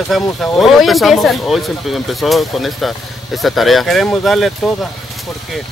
empezamos a hoy. Empezamos, empiezan. hoy se empe- empezó con esta, esta tarea. Queremos darle toda, porque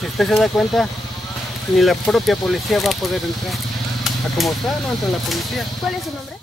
si usted se da cuenta, ni la propia policía va a poder entrar. A como está, no entra la policía. ¿Cuál es su nombre?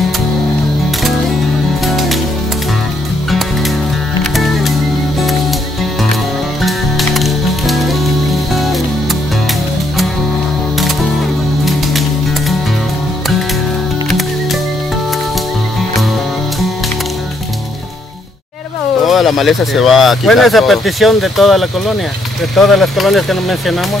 Toda la maleza se va a quitar. Bueno, esa todo. petición de toda la colonia, de todas las colonias que nos mencionamos,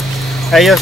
a ellos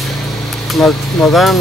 nos, nos dan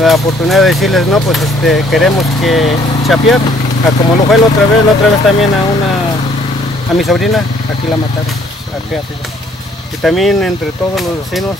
la oportunidad de decirles, no, pues este, queremos que chapear, a como lo fue la otra vez, la otra vez también a una, a mi sobrina, aquí la mataron, aquí arriba. Y también entre todos los vecinos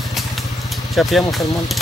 chapeamos el monte.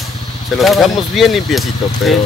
Se lo dejamos bien limpiecito, pero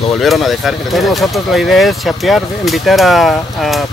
lo volvieron a dejar. Entonces nosotros la idea es chapear, invitar a, a-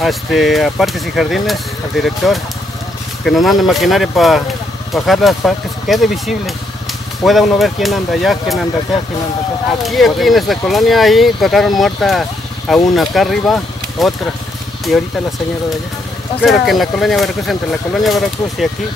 a este, a Parques y Jardines, al director, que nos mande maquinaria para bajarlas, para que se quede visible. Pueda uno ver quién anda allá, quién anda acá, quién anda acá. Aquí, aquí en esta colonia, ahí encontraron muerta a una, acá arriba otra, y ahorita la señora de allá. O claro sea- que en la colonia Veracruz, entre la colonia Veracruz y aquí,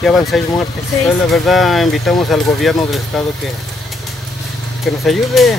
ya van seis muertes. Entonces la verdad invitamos al gobierno del estado que que nos ayude,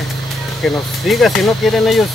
que nos diga si no quieren ellos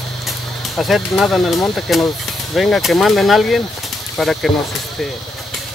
hacer nada en el monte, que nos venga, que manden a alguien para que nos, este,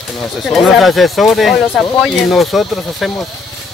Que nos asesore. nos ap- asesore o los apoyen. y nosotros hacemos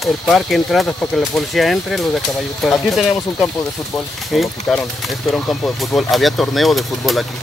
el parque, entradas para que la policía entre, los de caballo Aquí teníamos un campo de fútbol, Sí. nos lo quitaron. Esto era un campo de fútbol, había torneo de fútbol aquí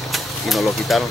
y nos lo quitaron.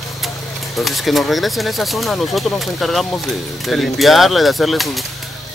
Entonces que nos regresen esa zona, nosotros nos encargamos de, limpiarla, de hacerle su-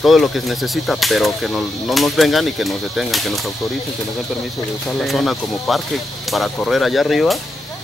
todo lo que necesita, pero que no, no nos vengan y que nos detengan, que nos autoricen, que nos den permiso de usar la zona como parque para correr allá arriba.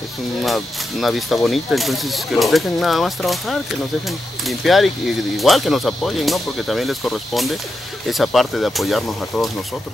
Es una, una vista bonita, entonces que nos dejen nada más trabajar, que nos dejen limpiar y, igual que nos apoyen, ¿no? Porque también les corresponde esa parte de apoyarnos a todos nosotros.